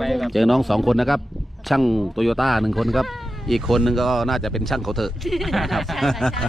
ไปครับเจอน้องสองคนนะครับ ช่างโตโยต้าหนึ่งคนครับ อีกคนหนึ่งก็น่าจะเป็นช่างเขาเถอะใช่ใช่ใช่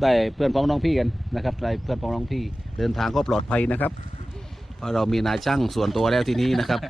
ได้เพื่อนพ้องน้องพี่กันนะครับได้เพื่อนพ้องน้องพี่ เดินทางก็ปลอดภัยนะครับ เพราะเรามีนายช่างส่วนตัวแล้วที่นี้นะครับ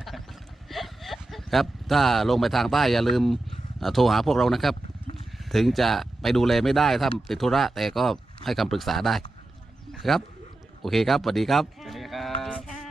ครับถ้าลงไปทางใต้อย่าลืมเอ่อโทรหาพวกเรานะครับ ถึงจะไปดูแลไม่ได้ถ้าติดธุระแต่ก็ให้คำปรึกษาได้ครับ โอเคครับสวัสดีครับ สวัสดีครับค่ะ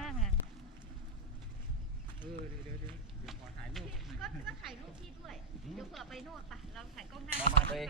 ก็ก็ถ่ายรูปพี่ด้วย เดี๋ยวเผื่อไปโน่นปะเราถ่ายกล้องหน้า มาเลย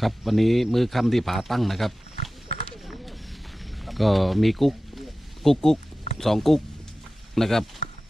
ครับวันนี้มือค่ำที่ผาตั้งนะครับ ก็มีกุ๊กกุ๊กกุ๊ก สองกุ๊กนะครับ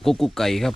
กุ๊กกุ๊กไก่ครับ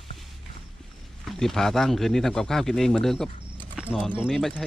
ที่ผาตั้งคืนนี้ทำกับข้าวกินเองเหมือนเดิมครับนอนตรงนี้ไม่ใช่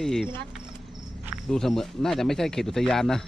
ดูเสมือนน่าจะไม่ใช่เขตอุทยานนะ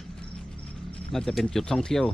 น่าจะเป็นจุดท่องเที่ยว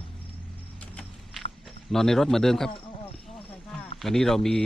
นอนในรถเหมือนเดิมครับเอาออกเอาออกใส่ผ้าวันนี้เรามี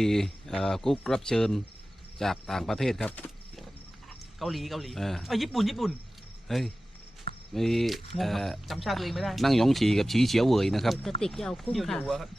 เอ่อกุ๊กรับเชิญจากต่างประเทศครับ เกาหลีเกาหลีเออเอ้ยญี่ปุ่นญี่ปุ่น เฮ้ย มีงงเอ่ครับอจำชาติตัวเองไม่ได้นั่งหยองฉีกับฉีเฉียวเหวยนะครับกระติกจะเอากุ้งอยู่อค่ะยู่อะครับ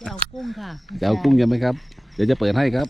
จะเอากุ้งค่ะจะเอากุ้งยังไหมครับ เดี๋ยวจะเปิดให้ครับ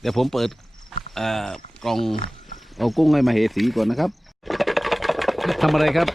เดี๋ยวผมเปิดเอ่อกล่องเอากุ้งให้มาเหสีก่อนนะครับทำอะไรครับ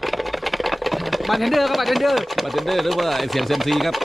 บาร์เทนเดอร์ครับบาร์เทนเดอร์บาร์เทนเดอร์หรือว่าไอเสียงเซมซีครับ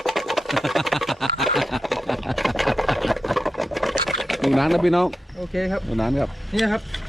ลงน้ำนะพี่น้องโอเคครับลงน้ำครับนี่ครับอืม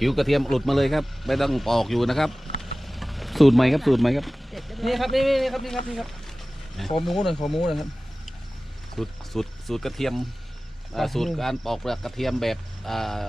ผิวกระเทียมหลุดมาเลยครับ ไม่ต้องปอกอยู่นะครับ สูตรใหม่ครับสูตรใหม่ครับ เสร็จนี่แล้วครับนี่นี่ครับนี่ครับนี่ครับคอหมูหน่อยคอหมูหน่อยครับ สูตรสูตรสูตรกระเทียมอ่าครับสูตรการปอกเปลือกกระเทียมแบบอ่า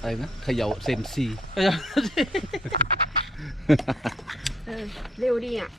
อะไรนะเขย่าเซมซีก็จะเออเร็วดีอะ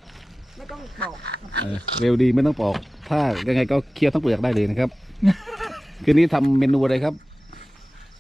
ไม่ต้องบอกเออเร็วดีไม่ต้องปอก ถ้ายังไงก็เคี่ยวทั้งเปลือกได้เลยนะครับ คืนนี้ทำเมนูอะไรครับ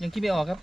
ยังคิดไม่ออกครับ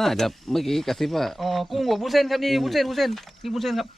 น่าจะเมื่อกี้กระซิบว่า อ๋อกุ้งหัววุ้นเส้นครับนี่กุ้งวุ้นเส้นวุ้นเส้นนี่วุ้นเส้นครับ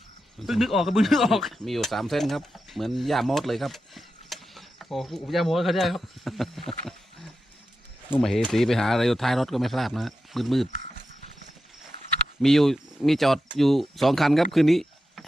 เพิ่งนึกออกครับเพิ่งนึกออกมีอยู่สามเส้นครับ เหมือนย่ามอดเลยครับโอ้ผมยาโม้เขาได้ครับลูกมาเหสีไปหาอะไรอยู่ท้ายรถก็ไม่ทราบนะฮะมืดมืดๆมีอยู่มีจอดอยู่สองคันครับคืนนี้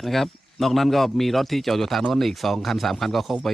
นะครับ นอกนั้นก็มีรถที่จอดอยู่ทางโน้นอีกสองคันสามคันก็เข้าไป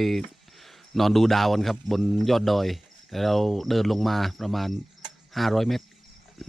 นอนดูดาวกันครับ บนยอดดอยแต่เราเดินลงมาประมาณห้าร้อยเมตร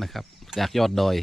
นะครับ จากยอดดอย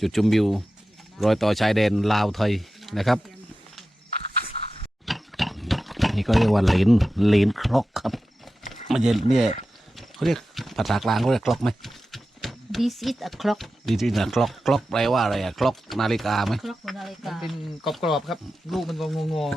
จุดชมวิวรอยต่อชายแดนลาวไทยนะครับ นี่ก็เรียกว่าเลนเลนคลอกครับมันจะเนี่ยเขาเรียกภาษากลางเขาเรียกคลอกไหมดิสอิทอะคล็อกดีจริงนะคลอกคลอกแปลว่าอะไรอะคลอกนาฬิกาไหมคล็อกนาฬิมันกาเป็นกรอบๆครับ ลูกมันงงง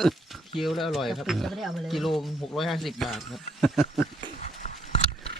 ๆเคี้ยวแล้วอร่อยครับ ปิดก็ไม่ได้เอามาเลยกิโลหกร้อยห้าสิบบาทครับ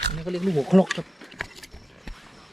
อันนี้ก็เรียกลูกหัวครกครับ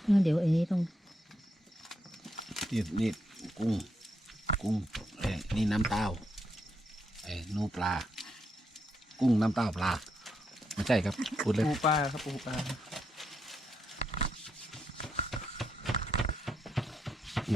เออเดี๋ยวอันนี้ต้องนี่นี่กุ้ง กุ้งเอ้ยนี่น้ำเต้าเอ้ยนูปลา กุ้งน้ำเต้าปลา ไม่ใช่ครับพูดเล่นปูปลาครับปูปลา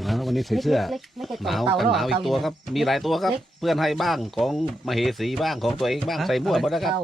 แล้ววันนี้ใส่เสื้อเล็กๆไม่เกินหนาวเตากันหรหนาวอีกตัวครับ มีหลายตัวครับ เพื่อนให้บ้างของมเหสีบ้างของตัวเองบ้างใส่มั่วหมดนะครับ เตา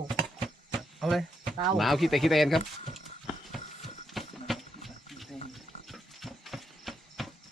เอาเลย เตาหนาวขี้แต่ขี้แตนครับ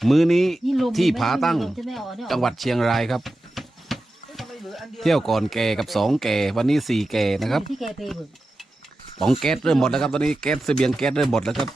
มือนี้นี่ลมที่ผาตั้งลมจะไม่เอาอันนี้ออกจังหวัดเชียงรายครับ เที่ยวก่อนแก่กับสองแก่วันนี้สี่แก่นะครับที่แกเพย์เบิกป๋องแก๊สเริ่มหมดแล้วครับตอนนี้แก๊สเสบียงแก๊สเริ่มหมดแล้วครับ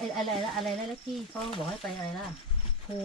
ไอ้อะไรละอะไรละที่เขาบอกให้ไปอะไรละภู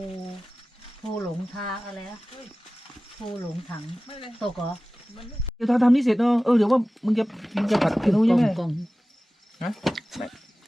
ภูหลงทางอะไรละภูหลงถังไม่เลยตกเหรอเดี๋ยวทำทำนี่เสร็จเนาะเออเดี๋ยวว่ามึงจะมึงจะผัดเมนูยังไงกล่อง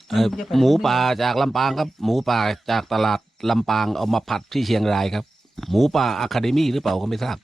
เอ่อหมูป่าจากลำปางครับ หมูป่าจากตลาดลำปางเอามาผัดที่เชียงรายครับ หมูป่าอะคาเดมี่หรือเปล่าก็ไม่ทราบ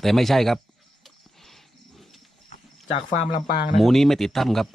แต่ไม่ใช่ครับ จากฟาร์มลำปางหนะมูนี้ไม่ติดตั้มครับ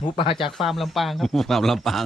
หมูป่าจากฟาร์มลำปางครับหมูป่าลำปาง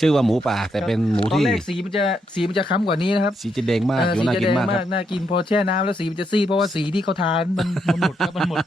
ชื่อว่าหมูป่า แต่เป็นหมูตอนที่แรกสีมันจะสีมันจะค้ำกว่านี้นะครับสีจะแดงมากเอออยู่สีน่าจะกิแดนงมากคมารักบ น่ากินพอแช่น้ำแล้วสีมันจะซีดเพราะว่าสีที่เขาทานมันมันหมดครับมันหมด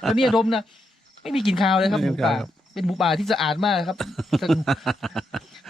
แล้วเนี่ยดมนะ ไม่มีกลิ่นคาวเลยครับหมูป่าเป็นหมูป่าที่สะอาดมากครับ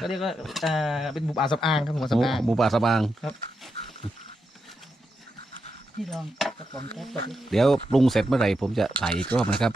ก็เรียกว่าเอ่อเป็นหมูป่าสำอางครับหมูหมูสำอางหมูป่าสะบางพี่ลองกระป๋องแก๊สกดดิเดี๋ยวปรุงเสร็จเมื่อไหร่ผมจะใส่อีกรอบนะครับ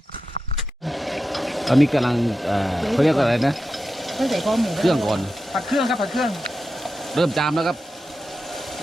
ตอนนี้กำลังเอ่อเขาเรียกว่าอะไรนะไม่ใส่ข้อหมูเครื่องก่อนผัดเครื่องครับผัดเครื่อง เริ่มจามแล้วครับ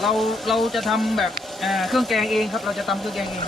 เราเราจะทำแบบเอ่อเครื่องแกงเองครับ เราจะตำเครื่องแกงเอง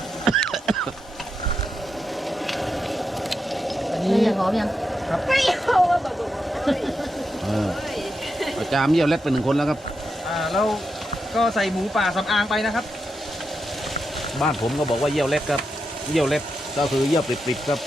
นนี่นี้จะหอมยังเออเอาจามเยี่ยวเล็ดเป็นหนึ่งคนแล้วครับ อ่าเราก็ใส่หมูป่าสำอางไปนะครับ บ้านผมก็บอกว่าเยี่ยวเล็ดครับ เยี่ยวเล็ดก็คือเยี่ยวปริบๆครับ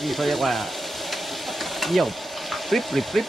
นี่เขาเรียกว่าเยี่ยวปริบปริบปริบ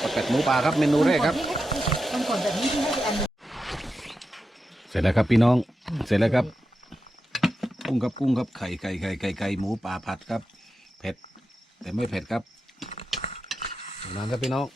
ปลาเป็ดหมูป่าครับเมนูแรกครับ ต้องกดแบบนี้ที่ให้อันหนึงเสร็จแล้วครับพี่น้อง เสร็จแล้วครับ กุ้งครับกุ้งครับไข่ไก่ไข่ไก่ไก่หมูป่าผัดครับเผ็ดแต่ไม่เผ็ดครับจากนั้นครับพี่น้อง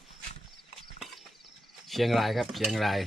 เชียงรายครับ เชียงราย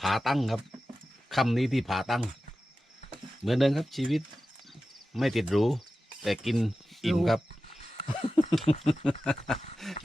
ผาตั้งครับคำนี้ที่ผาตั้ง เหมือนเดิมครับชีวิต ไม่ติดหรูแต่กินอิ่มครับ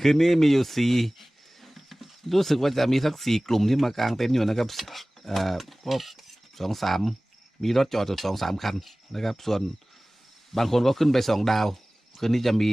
คืนนี้มีอยู่สี่ รู้สึกว่าจะมีสักสี่กลุ่มที่มากางเต็นท์อยู่นะครับเอ่อพวกสองสามมีรถจอดอยู่สองสามคันนะครับ ส่วนบางคนก็ขึ้นไปสองดาว คืนนี้จะมี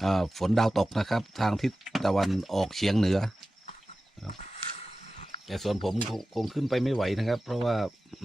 เอ่อฝนดาวตกนะครับ ทางทิศตะวันออกเฉียงเหนือนะครับแต่ส่วนผมคงคงขึ้นไปไม่ไหวนะครับ เพราะว่า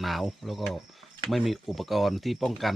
หนาวแล้วก็ไม่มีอุปกรณ์ที่ป้องกัน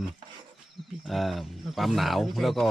เอ่อความหนาวแล้วก็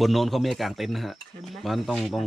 บนโนนเขาไม่ให้กางเต็นท์นะฮะมันต้องต้อง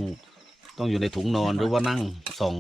ต้องอยู่ในถุงนอนหรือว่านั่งส่อง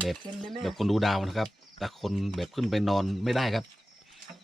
แบบแบบคนดูดาวนะครับ แต่คนแบบขึ้นไปนอนไม่ได้ครับ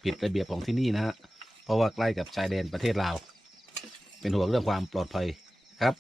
ผิดระเบียบของที่นี่นะฮะ เพราะว่าใกล้กับชายแดนประเทศลาว เป็นห่วงเรื่องความปลอดภัยครับ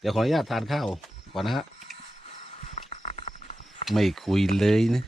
เดี๋ยวขออนุญาตทานข้าวก่อนนะฮะ ไม่คุยเลยนะ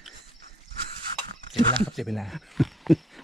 เสียเวลาครับเสียเวลา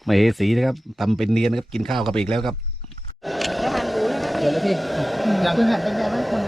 ไม่เฮสีนะครับทำเป็นเนียนนะครับ กินข้าวกับอีกแล้วครับ เดี๋ยวแล้วพี่ยังคุณหันเป็นไงบ้างคน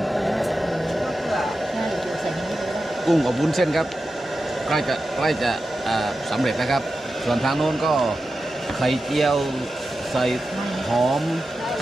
ใช่เดี๋ยวใส่นี้เลยได้กุ้งอบวุ้นเส้นครับใกล้จะใกล้จะอ่าสำเร็จนะครับ ส่วนทางโน้นก็ไข่เจียวใส่หอม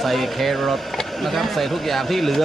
ใส่แครอทนะครับ ใส่ทุกอย่างที่เหลือ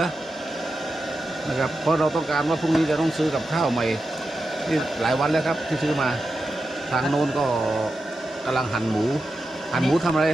นะครับเพราะเราต้องการว่าพรุ่งนี้จะต้องซื้อกับข้าวใหม่ที่หลายวันแล้วครับที่ซื้อมา ทางโน้นก็กำลังหั่นหมู หั่นหมูทำอะไร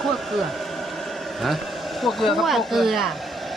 คั่วเกลือฮะ คั่วเกลือครับคั่วเกลือ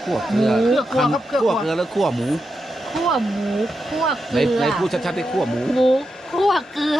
คั่วเกลือหมูเครื่องครัวครับเครื่องครัคั่ววเกลือแล้วคั่วหมูคั่วหมูคั่วเกในลือในพูดชัดๆที่คั่วหมูหมูคั่วเกลือ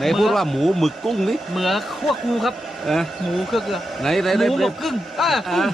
ในพูดว่าหมูหมึกกุ้งนี่เหมือคั่วกูครับ เออหมูเครื่องเกลือไหนไหนหไหนมูไหหนมกกึ่งอ่าอะ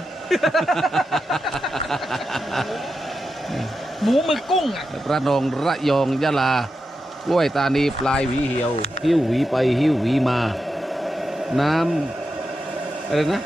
หมูหมึกกุ้งอะระนองระยองยะลากล้วยตานีปลายหวีเหี่ยว หิ้วหวีไปหิ้วหวีมา น้ำอะไรนะ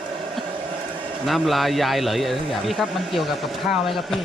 น้ำลายยายเหลยอะไรทุกอย่างพี่ครับมันเกี่ยวกับกับข้าวไหมครับพี่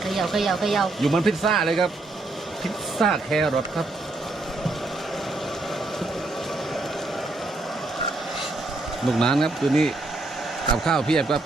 เขย่าเขย่าเขย่าอยู่มันพิซซ่าเลยครับ พิซซ่าแครอทครับลูกน้ำครับคืนนี้กับข้าวเพียบครับ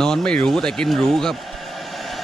นอนไม่หรูแต่กินหรูครับ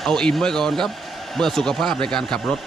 เอาอิ่มไว้ก่อนครับเพื่อสุขภาพในการขับรถ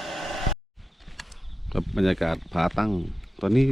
ครับบรรยากาศผาตั้ง ตอนนี้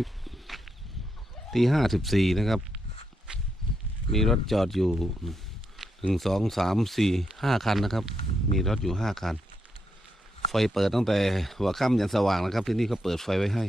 ตีห้าสิบสี่นะครับ มีรถจอดอยู่หนึ่งสองสามสี่ห้าคันนะครับ มีรถอยู่ห้าคัน ไฟเปิดตั้งแต่หัวค่ำยันสว่างนะครับ ที่นี่เขาเปิดไฟไว้ให้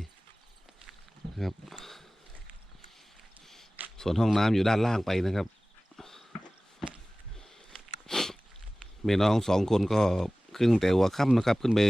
นะครับ ส่วนห้องน้ำอยู่ด้านล่างไปนะครับเมน้องสองคนก็ขึ้นแต่หัวค่ำนะครับ ขึ้นไป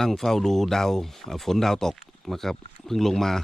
นั่งเฝ้าดูดาวฝนดาวตกนะครับเพิ่งลงมา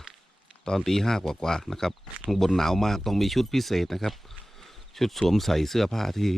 ตอนตีห้ากว่าๆนะครับข้างบนหนาวมากต้องมีชุดพิเศษนะครับ ชุดสวมใส่เสื้อผ้าที่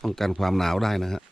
ป้องกันความหนาวได้นะฮะ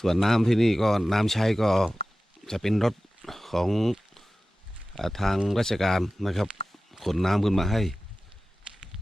ส่วนน้ำที่นี่ก็น้ำใช้ก็จะเป็นรถของอทางราชการนะครับ ขนน้ำขึ้นมาให้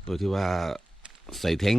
โดยที่ว่าใส่เท้ง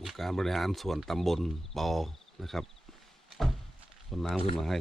องค์การบริหารส่วนตำบลปอนะครับคนน้ำขึ้นมาให้